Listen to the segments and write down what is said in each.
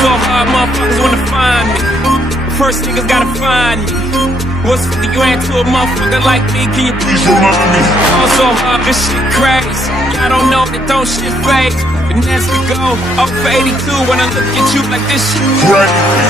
12 hard motherfuckers wanna find me. First niggas gotta find me. What's 50 grand to a motherfucker like me? Can you please remind me? I'm so hard, this shit crazy. Y'all don't know that don't shit fake. And that's the goal. Up for 82 when I look at you like this shit crazy.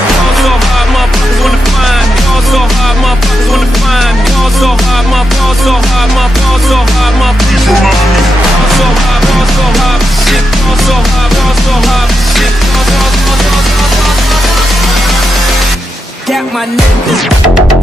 My niggas.